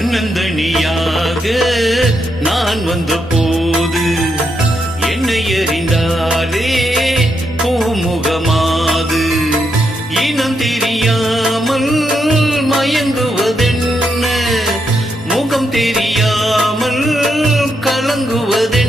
கண்ணந்தனியாக நான் வந்த போது என்னை அறிந்தாலே பூமுகமாது. இனம் தெரியாமல் மயங்குவதென்ன முகம் தெரியாமல் கலங்குவதென்ன?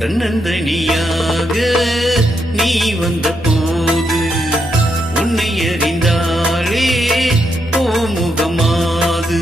தன்னந்தனியாக நீ வந்த போது உன்னை அறிந்தாலே போமுகமாது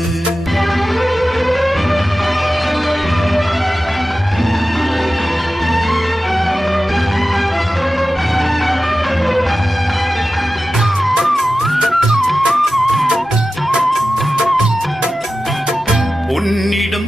உன்னிடம்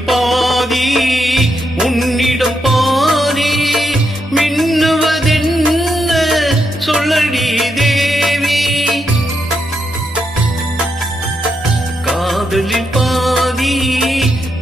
காதலில் பாதி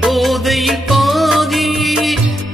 போதையில் பாதி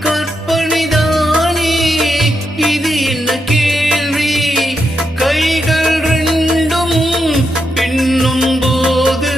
கற்பனைதானே இது என்ன கேள்வி? கைகள் ரெண்டும் பின்னும் போது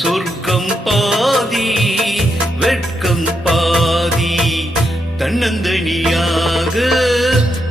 சொர்க்கம் பாதி வெட்கம் பாதி. தன்னந்தனியாக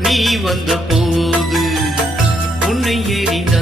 நீ வந்த போது உன்னை எறின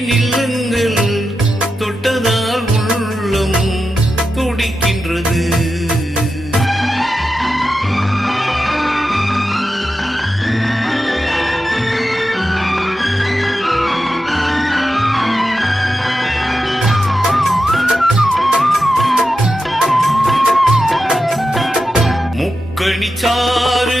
முக்கணிச்சாறு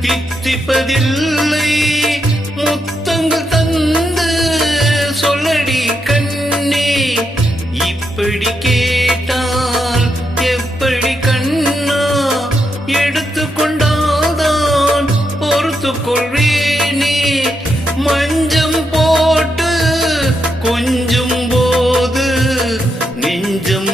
தித்திப்பதில்லை.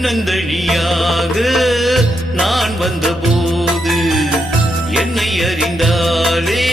கண்ணந்தழியாக நான் வந்தபோது என்னை அறிந்தாலே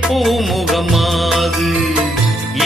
பூமுகமாது.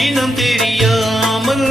இனம் தெரியாமல்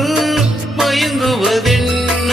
மயங்குவதென்ன?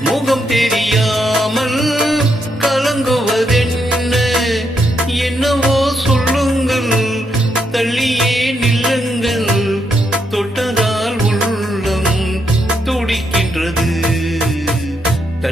முகம் தெரியாது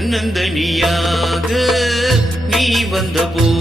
தன்னந்தனியாக நீ வந்தபோது